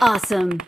Awesome.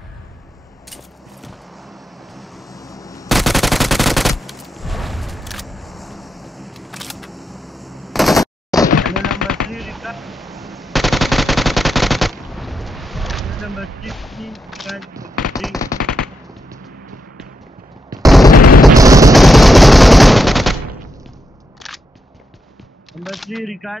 Number three, Rika,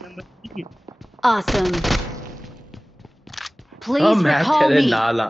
number three. Awesome. Please हाँ मैं recall तेरे me. नाल आ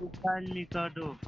Rika, Nikado.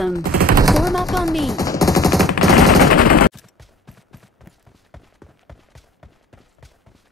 Awesome. Form up on me.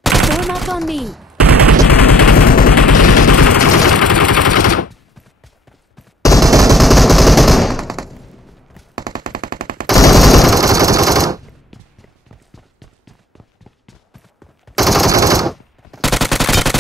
Form up on me.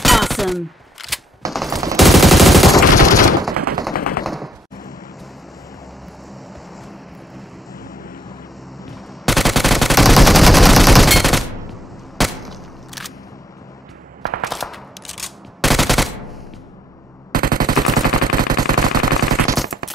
Awesome.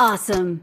Awesome.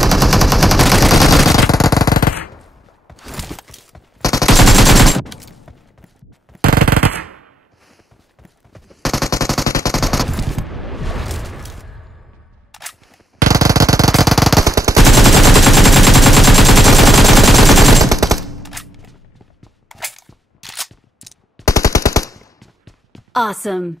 Awesome.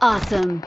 Awesome.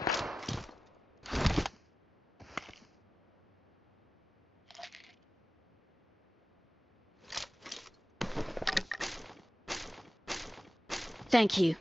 Thank you.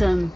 Awesome.